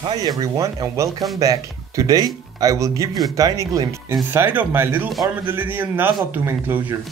Hi everyone and welcome back. Today I will give you a tiny glimpse inside of my little Armadillidium nasatum enclosure.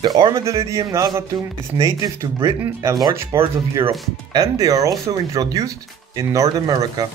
The Armadillidium nasatum is native to Britain and large parts of Europe and they are also introduced in North America.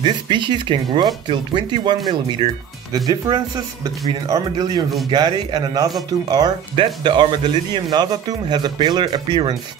This species can grow up till 21 mm. The differences between an Armadillidium vulgare and a nasatum are that the Armadillidium nasatum has a paler appearance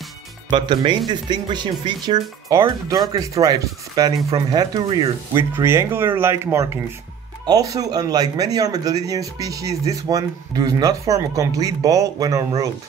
but the main distinguishing feature are the darker stripes spanning from head to rear with triangular-like markings. Also, unlike many Armadillidium species, this one does not form a complete ball when unrolled.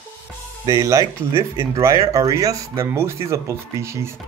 They like to live in drier areas than most isopod species,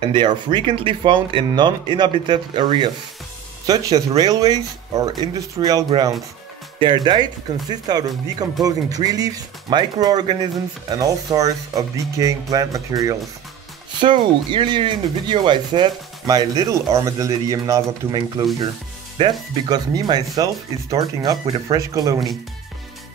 and they are frequently found in non-inhabited areas, such as railways or industrial grounds. Their diet consists out of decomposing tree leaves, microorganisms and all sorts of decaying plant materials. So, earlier in the video I said my little Armadillidium nasatum enclosure. That's because me myself is starting up with a fresh colony.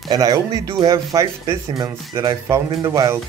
And I only do have 5 specimens that I found in the wild.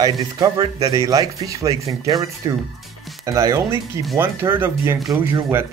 I discovered that they like fish flakes and carrots too. And I only keep one third of the enclosure wet.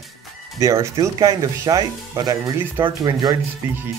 They are still kind of shy, but I really start to enjoy the species.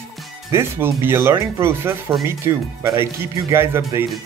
This will be a learning process for me too, but I keep you guys updated.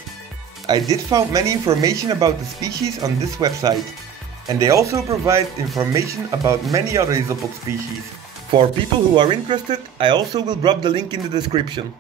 I did found many information about the species on this website. And they also provide information about many other isopod species. For people who are interested, I also will drop the link in the description.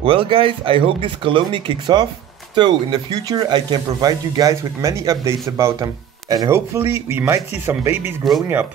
Well guys, I hope this colony kicks off, so in the future I can provide you guys with many updates about them. And hopefully we might see some babies growing up.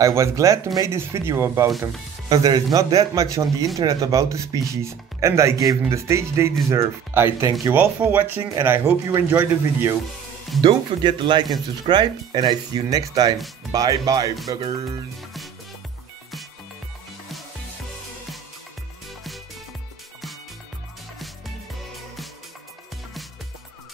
I was glad to make this video about them, as there is not that much on the internet about the species, and I gave them the stage they deserve. I thank you all for watching and I hope you enjoyed the video. Don't forget to like and subscribe, and I see you next time. Bye bye, buggers.